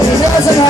إجازة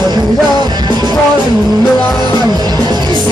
Hãy subscribe cho kênh Ghiền Mì Gõ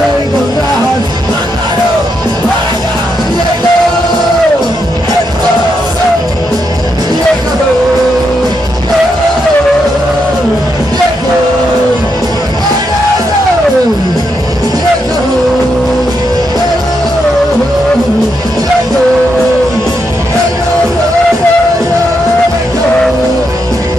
Để không bỏ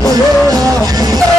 Correia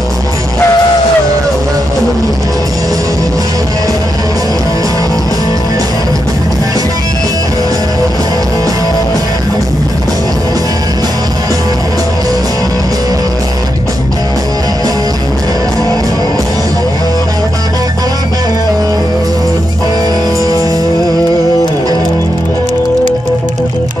Thank